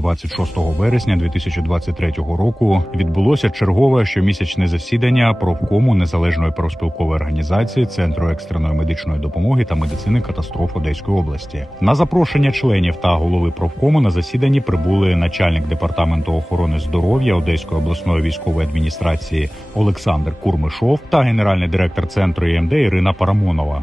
26 вересня 2023 року відбулося чергове щомісячне засідання профкому незалежної профспілкової організації Центру екстреної медичної допомоги та медицини катастроф Одеської області. На запрошення членів та голови профкому на засіданні прибули начальник департаменту охорони здоров'я Одеської обласної військової адміністрації Олександр Курмишов та генеральний директор центру ЄМД Ірина Парамонова.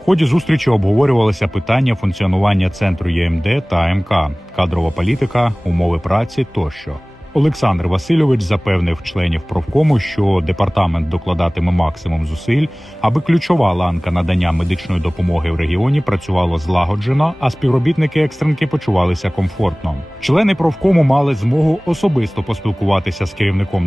В ході зустрічі обговорювалися питання функціонування центру ЄМД та МК, кадрова політика, умови праці тощо. Олександр Васильович запевнив членів профкому, що департамент докладатиме максимум зусиль, аби ключова ланка надання медичної допомоги в регіоні працювала злагоджено, а співробітники екстренки почувалися комфортно. Члени профкому мали змогу особисто поспілкуватися з керівником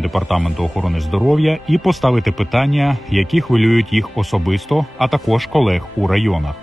департаменту охорони здоров'я і поставити питання, які хвилюють їх особисто, а також колег у районах.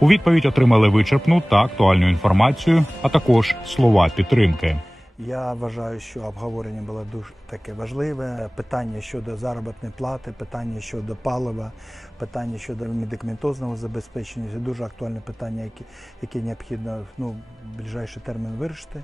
У відповідь отримали вичерпну та актуальну інформацію, а також слова підтримки. Я вважаю, що обговорення було дуже таке важливе. Питання щодо заробітної плати, питання щодо палива, питання щодо медикаментозного забезпечення це дуже актуальне питання, які, які необхідно ну, ближайший термін вирішити.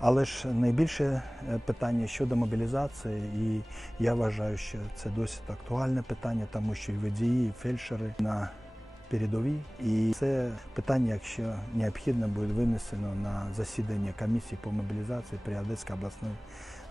Але ж найбільше е, питання щодо мобілізації, і я вважаю, що це досить актуальне питання, тому що і водії, і фельдшери на передовій. І це питання, якщо необхідно, буде винесено на засідання комісії по мобілізації при Одеській обласної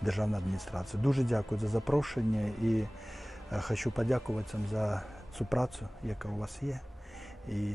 державної адміністрації. Дуже дякую за запрошення і е, хочу подякувати вам за цю працю, яка у вас є. І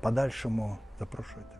подальшому запрошуйте.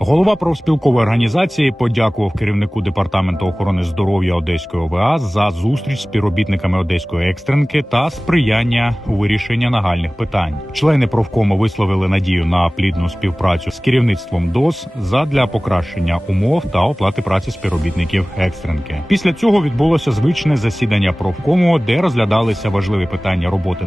Голова профспілкової організації подякував керівнику департаменту охорони здоров'я Одеської ОВА за зустріч з співробітниками Одеської екстренки та сприяння у вирішенні нагальних питань. Члени профкому висловили надію на плідну співпрацю з керівництвом ДОС задля покращення умов та оплати праці співробітників екстренки. Після цього відбулося звичне засідання профкому, де розглядалися важливі питання роботи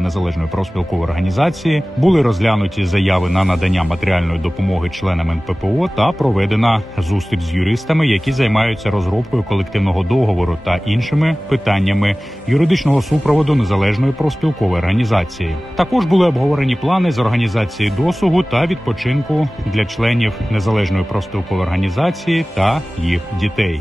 незалежної профспілкової організації. Були розглянуті заяви на надання матеріальної допомоги членам НППО та проведена зустріч з юристами, які займаються розробкою колективного договору та іншими питаннями юридичного супроводу незалежної профспілкової організації. Також були обговорені плани з організації досугу та відпочинку для членів незалежної профспілкової організації та їх дітей.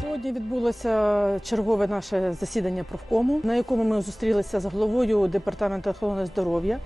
Сьогодні відбулося чергове наше засідання профкому, на якому ми зустрілися з головою департаменту охорони здоров'я.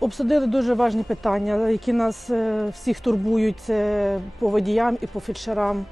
Обсудили дуже важні питання, які нас е, всіх турбують це по водіям і по фельдшерам.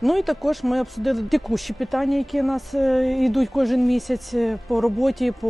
Ну і також ми обсудили текущі питання, які нас е, йдуть кожен місяць е, по роботі, по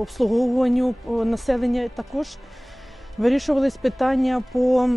обслуговуванню по населення. Також вирішувались питання по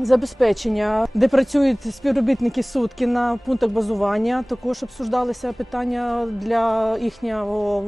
забезпечення, де працюють співробітники сутки на пунктах базування. Також обсуждалися питання для їхнього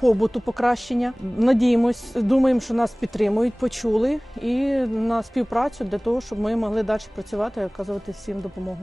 побуту, покращення. Надіємось, думаємо, що нас підтримують, почули і на співпрацю для того, щоб ми могли далі працювати і оказувати всім допомогу.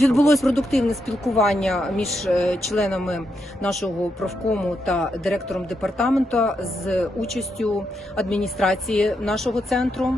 Відбулось продуктивне спілкування між е, членами нашого профкому та директором департаменту з участю адміністрації нашого центру.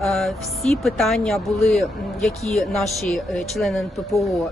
Е, Всі питання були, які наші е, члени НППО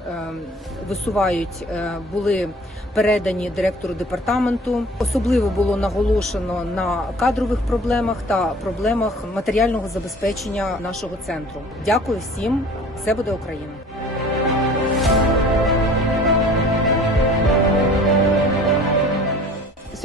висувають, були передані директору департаменту. Особливо було наголошено на кадрових проблемах та проблемах матеріального забезпечення нашого центру. Дякую всім. Все буде Україна.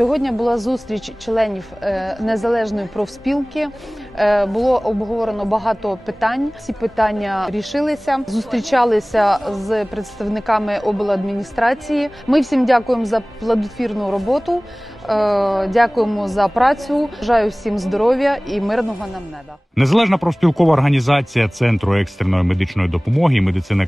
Сьогодні була зустріч членів е, незалежної профспілки. Е, Було обговорено багато питань. Всі питання рішилися. Зустрічалися з представниками обладміністрації. Ми всім дякуємо за плодотвірну роботу. е, Дякуємо за працю. Бажаю всім здоров'я і мирного нам неба. Незалежна профспілкова організація Центру екстреної медичної допомоги і медицини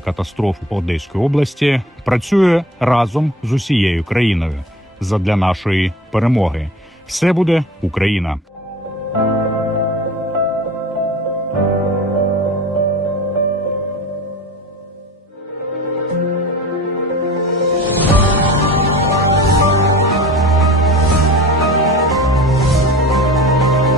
катастроф Одеської області працює разом з усією країною задля нашої перемоги. Все буде Україна.